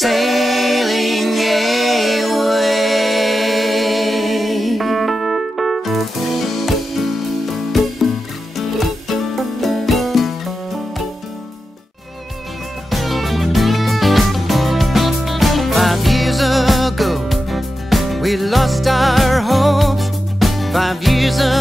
sailing away. Five years ago, we lost our hopes. Five years ago,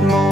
lot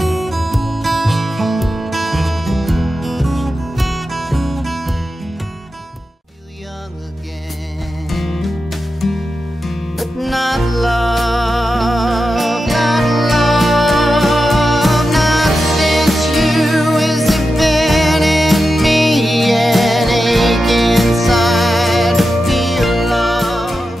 inside. Feel love.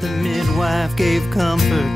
The midwife gave comfort.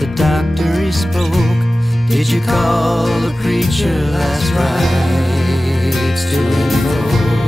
The doctor he spoke. Did you call the preacher last rites to invoke?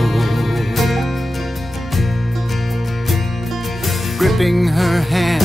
Gripping her hand,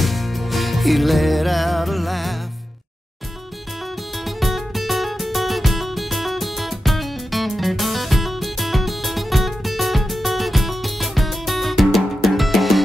he let out a laugh.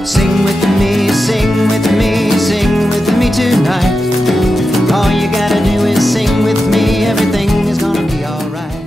Sing with me, sing with me, sing with me tonight. All you gotta do is sing with me, everything is gonna be alright.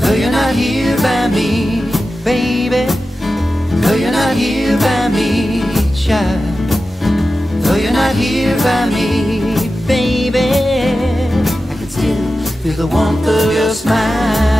Though you're not here by me, baby. Though you're not here by me, child. Though you're not here by me, baby. I can still feel the warmth of your smile.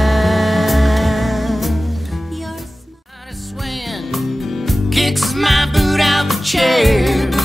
Body swaying, kicks my boot out the chair.